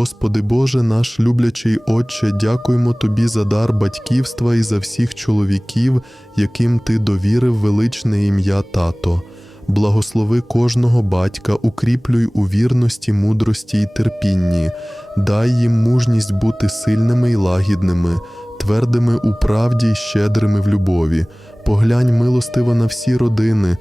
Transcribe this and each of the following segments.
Господи Боже, наш люблячий Отче, дякуємо Тобі за дар батьківства і за всіх чоловіків, яким Ти довірив величне ім'я Тато. Благослови кожного батька, укріплюй у вірності, мудрості й терпінні, дай їм мужність бути сильними й лагідними, твердими у правді й щедрими в любові. Поглянь милостиво на всі родини,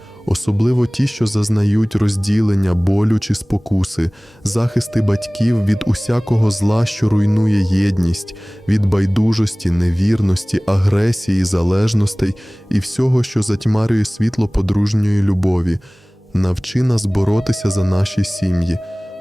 особливо ті, що зазнають розділення, болю чи спокуси, захисти батьків від усякого зла, що руйнує єдність, від байдужості, невірності, агресії, залежностей і всього, що затьмарює світло подружньої любові. Навчи нас боротися за наші сім'ї,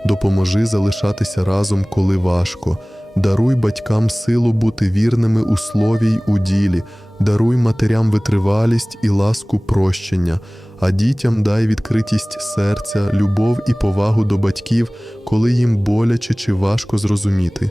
допоможи залишатися разом, коли важко. Даруй батькам силу бути вірними у слові й у ділі, даруй матерям витривалість і ласку прощення, а дітям дай відкритість серця, любов і повагу до батьків, коли їм боляче чи важко зрозуміти.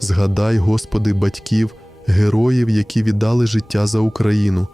Згадай, Господи, батьків, героїв, які віддали життя за Україну.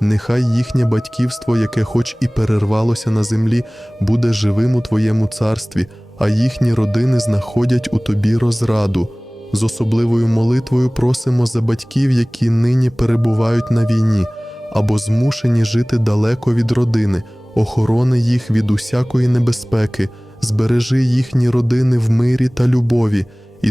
Нехай їхнє батьківство, яке хоч і перервалося на землі, буде живим у Твоєму царстві, а їхні родини знаходять у Тобі розраду. З особливою молитвою просимо за батьків, які нині перебувають на війні або змушені жити далеко від родини, охорони їх від усякої небезпеки, збережи їхні родини в мирі та любові і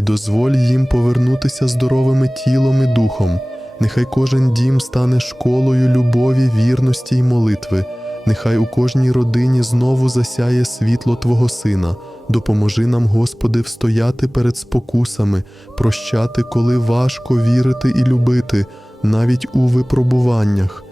дозволь їм повернутися здоровими тілом і духом. Нехай кожен дім стане школою любові, вірності й молитви. Нехай у кожній родині знову засяє світло Твого Сина. Допоможи нам, Господи, встояти перед спокусами, прощати, коли важко вірити і любити, навіть у випробуваннях.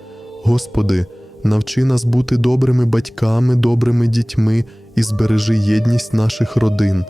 Господи, навчи нас бути добрими батьками, добрими дітьми і збережи єдність наших родин.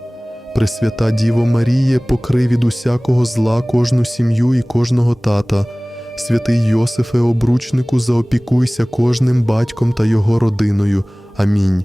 Пресвята Діво Маріє, покрий від усякого зла кожну сім'ю і кожного тата. Святий Йосифе, обручнику, заопікуйся кожним батьком та його родиною. Амінь.